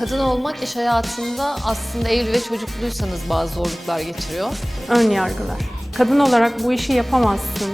Kadın olmak iş hayatında aslında evli ve çocukluysanız bazı zorluklar getiriyor. Ön yargılar. Kadın olarak bu işi yapamazsın.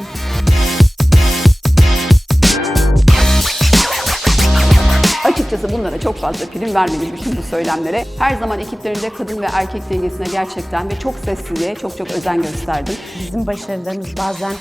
Açıkçası bunlara çok fazla prim vermedim bütün bu söylemlere. Her zaman ekiplerinde kadın ve erkek dengesine gerçekten ve çok sessizliğe çok çok özen gösterdim. Bizim başarılarımız bazen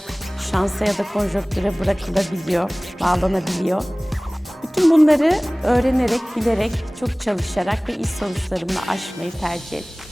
şansa ya da konjonktüre bırakılabiliyor, bağlanabiliyor. Bütün bunları öğrenerek, bilerek, çok çalışarak ve iş sonuçlarımla aşmayı tercih ettim.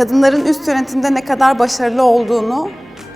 kadınların üst yönetimde ne kadar başarılı olduğunu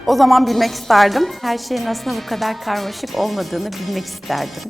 o zaman bilmek isterdim. Her şeyin aslında bu kadar karmaşık olmadığını bilmek isterdim.